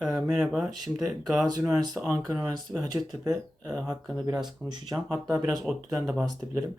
Ee, merhaba. Şimdi Gazi Üniversitesi, Ankara Üniversitesi ve Hacettepe e, hakkında biraz konuşacağım. Hatta biraz ODTÜ'den de bahsedebilirim.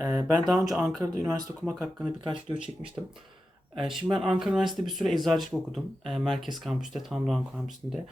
Ee, ben daha önce Ankara'da üniversite okumak hakkında birkaç video çekmiştim. Ee, şimdi ben Ankara Üniversitesi'nde bir süre eczacılık okudum. Ee, Merkez Kampüs'te, Tandoğan Kampüsü'nde.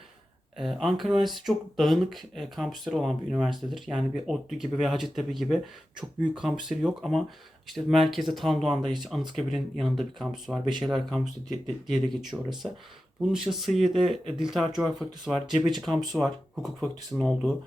Ee, Ankara Üniversitesi çok dağınık e, kampüsleri olan bir üniversitedir. Yani bir ODTÜ gibi veya Hacettepe gibi çok büyük kampüsleri yok ama işte merkezde Tandoğan'da işte Anıtkabir'in yanında bir kampüs var. Beşevler Kampüsü diye de, diye de geçiyor orası. Bunun dışında Sığıye'de e, Dil Tarih Coğrafya Fakültesi var. Cebeci Kampüsü var. Hukuk Fakültesi'nin olduğu.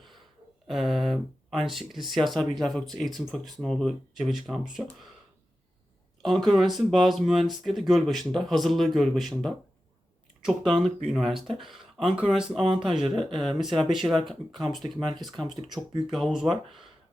Ee, aynı şekilde Siyasal Bilgiler Fakültesi, Eğitim Fakültesi'nin olduğu Cebeci Kampüsü. Ankara Üniversitesi'nin bazı mühendislikleri de Gölbaşı'nda. Hazırlığı Gölbaşı'nda. Çok dağınık bir üniversite. Ankara Üniversitesi'nin avantajları e, mesela Beşevler Kampüs'teki, Merkez Kampüs'teki çok büyük bir havuz var.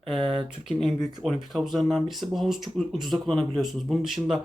E, Türkiye'nin en büyük olimpik havuzlarından birisi. Bu havuzu çok ucuza kullanabiliyorsunuz. Bunun dışında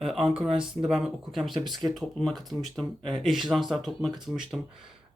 ee, Ankara Üniversitesi'nde ben okurken mesela bisiklet topluluğuna katılmıştım. Ee, Eşli danslar topluluğuna katılmıştım.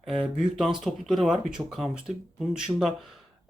Ee, Büyük dans toplulukları var birçok kampüste. Bunun dışında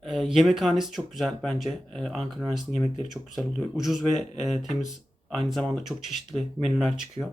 e, yemekhanesi çok güzel bence. Ee, Ankara Üniversitesi'nin yemekleri çok güzel oluyor. Ucuz ve e, temiz aynı zamanda çok çeşitli menüler çıkıyor.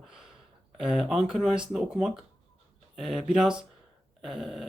Ankara Üniversitesi'nde okumak e, biraz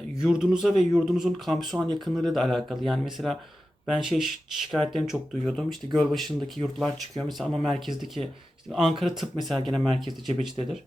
yurdunuza ve yurdunuzun kampüsü olan yakınlığıyla da alakalı. Yani mesela ben şey şikayetlerini çok duyuyordum. İşte Gölbaşı'ndaki yurtlar çıkıyor mesela ama merkezdeki işte Ankara Tıp mesela gene merkezde Cebeci'dedir.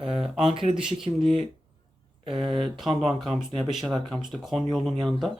Ee, Ankara Diş Hekimliği e, Tandoğan kampüsünde ya Beşiktaş kampüsünde Konya yanında.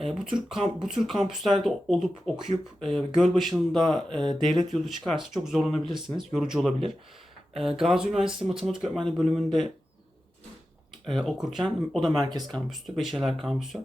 E, bu tür kamp, bu tür kampüslerde olup okuyup e, Gölbaşı'nda e, devlet yolu çıkarsa çok zorlanabilirsiniz. Yorucu olabilir. E, Gazi Üniversitesi Matematik Öğretmenliği bölümünde e, okurken o da merkez kampüstü. Beşiktaş kampüsü.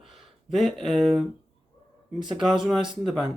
Ve e, mesela Gazi Üniversitesi'nde ben e,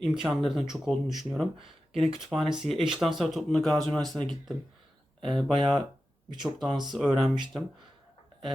imkanlarının çok olduğunu düşünüyorum. Gene kütüphanesi, eş danslar topluluğunda Gazi Üniversitesi'ne gittim. E, bayağı birçok dansı öğrenmiştim. E,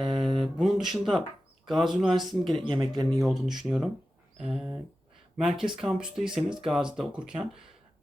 bunun dışında Gazi Üniversitesi'nin gene yemeklerinin iyi olduğunu düşünüyorum. E, merkez kampüsteyseniz Gazi'de okurken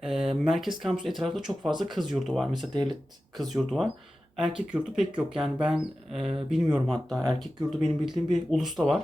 e, merkez kampüsün etrafında çok fazla kız yurdu var. Mesela devlet kız yurdu var. Erkek yurdu pek yok. Yani ben e, bilmiyorum hatta. Erkek yurdu benim bildiğim bir ulusta var.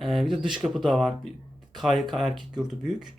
E, bir de dış kapıda var. KYK erkek yurdu büyük.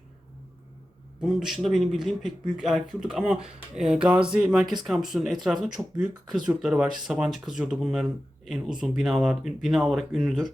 Bunun dışında benim bildiğim pek büyük erkek yurduk ama e, Gazi Merkez Kampüsü'nün etrafında çok büyük kız yurtları var. İşte Sabancı Kız Yurdu bunların en uzun binalar bina olarak ünlüdür.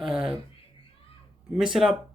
E, mesela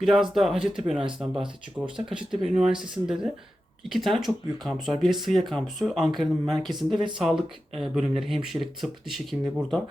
biraz da Hacettepe Üniversitesi'nden bahsedecek olursak Hacettepe Üniversitesi'nde de iki tane çok büyük kampüs var. Biri Sığıya Kampüsü Ankara'nın merkezinde ve sağlık e, bölümleri, hemşirelik, tıp, diş hekimliği burada.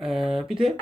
E, bir de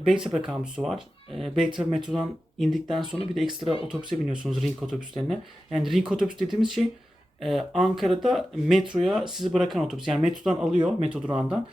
Beytepe kampüsü var. E, Beytepe metrodan indikten sonra bir de ekstra otobüse biniyorsunuz ring otobüslerine. Yani ring otobüs dediğimiz şey Ankara'da metroya sizi bırakan otobüs. Yani metrodan alıyor metro durağından.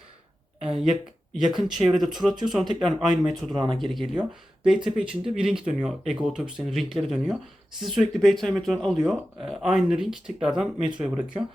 Yak, yakın çevrede tur atıyor sonra tekrar aynı metro durağına geri geliyor. Beytepe içinde bir ring dönüyor. Ego otobüslerinin ringleri dönüyor. Sizi sürekli Beytepe metrodan alıyor. E, aynı ring tekrardan metroya bırakıyor.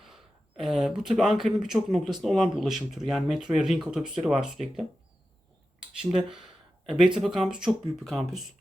E, bu tabi Ankara'nın birçok noktasında olan bir ulaşım türü. Yani metroya ring otobüsleri var sürekli. Şimdi e, Beytepe kampüsü çok büyük bir kampüs.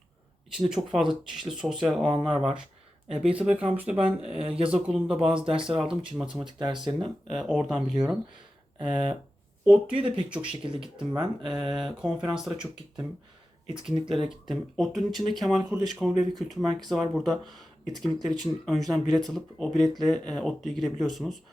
İçinde çok fazla çeşitli sosyal alanlar var. Beytepe kampüsünde ben yaz okulunda bazı dersler aldığım için matematik derslerinden e, oradan biliyorum. E, ODTÜ'ye de pek çok şekilde gittim ben. E, konferanslara çok gittim. Etkinliklere gittim. ODTÜ'nün içinde Kemal Kurdeş Kongre ve Kültür Merkezi var. Burada etkinlikler için önceden bilet alıp o biletle e, ODTÜ'ye girebiliyorsunuz.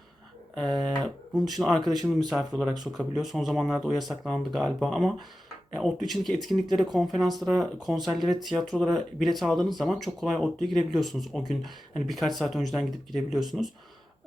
E, bunun dışında arkadaşını misafir olarak sokabiliyor. Son zamanlarda o yasaklandı galiba ama yani ODTÜ içindeki etkinliklere, konferanslara, konserlere, tiyatrolara bilet aldığınız zaman çok kolay ODTÜ'ye girebiliyorsunuz. O gün hani birkaç saat önceden gidip girebiliyorsunuz.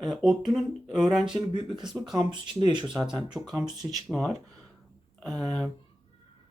E, ODTÜ'nün öğrencilerinin büyük bir kısmı kampüs içinde yaşıyor zaten. Çok kampüs için çıkmıyorlar. E,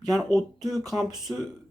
yani ODTÜ kampüsü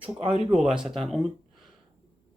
çok ayrı bir olay zaten. Onu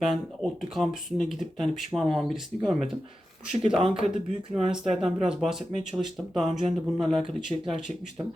ben ODTÜ kampüsüne gidip hani pişman olan birisini görmedim. Bu şekilde Ankara'da büyük üniversitelerden biraz bahsetmeye çalıştım. Daha önce de bununla alakalı içerikler çekmiştim.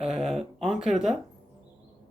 Ee, Ankara'da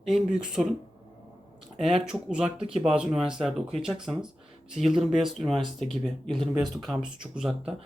en büyük sorun eğer çok uzaktaki bazı üniversitelerde okuyacaksanız mesela Yıldırım Beyazıt Üniversitesi gibi Yıldırım Beyazıt kampüsü çok uzakta.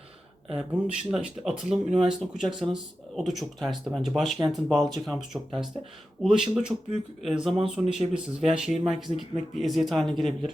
Ee, bunun dışında işte Atılım Üniversitesi'nde okuyacaksanız o da çok terste bence. Başkentin Bağlıca kampüsü çok terste. Ulaşımda çok büyük e, zaman sorunu yaşayabilirsiniz veya şehir merkezine gitmek bir eziyet haline gelebilir.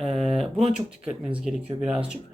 Ee, buna çok dikkat etmeniz gerekiyor birazcık.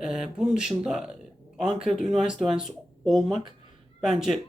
Ee, bunun dışında Ankara'da üniversite öğrencisi olmak bence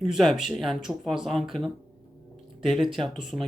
güzel bir şey. Yani çok fazla Ankara'nın devlet tiyatrosuna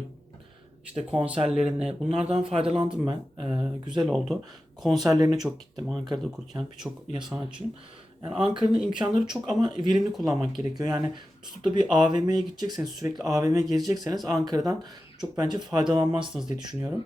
işte konserlerine bunlardan faydalandım ben. Ee, güzel oldu. Konserlerine çok gittim Ankara'da okurken birçok sanatçının. Yani Ankara'nın imkanları çok ama verimli kullanmak gerekiyor. Yani tutup da bir AVM'ye gidecekseniz, sürekli AVM gezecekseniz Ankara'dan çok bence faydalanmazsınız diye düşünüyorum.